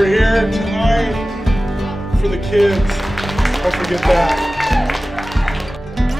here tonight for the kids. Don't forget that.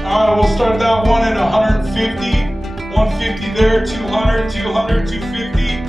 All right, we'll start that one at 150. 150 there, 200, 200, 250,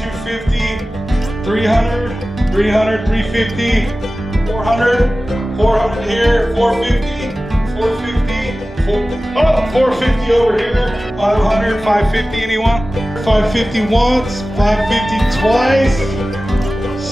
250, 300, 300, 350, 400, 400 here, 450, 450, four, oh, 450 over here, 500, 550, anyone? 550 once, 550 twice,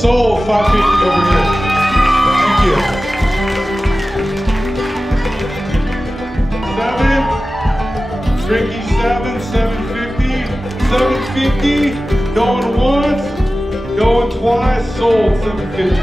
sold 550 over here. Thank you. Seven, Ricky seven, 750, 750, going once, going twice, sold 750.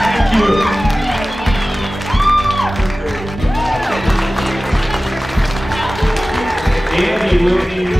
Thank you. Andy Whitney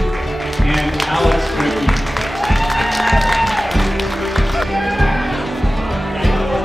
and Alex Ricky.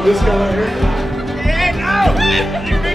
This guy right here? Yeah, no!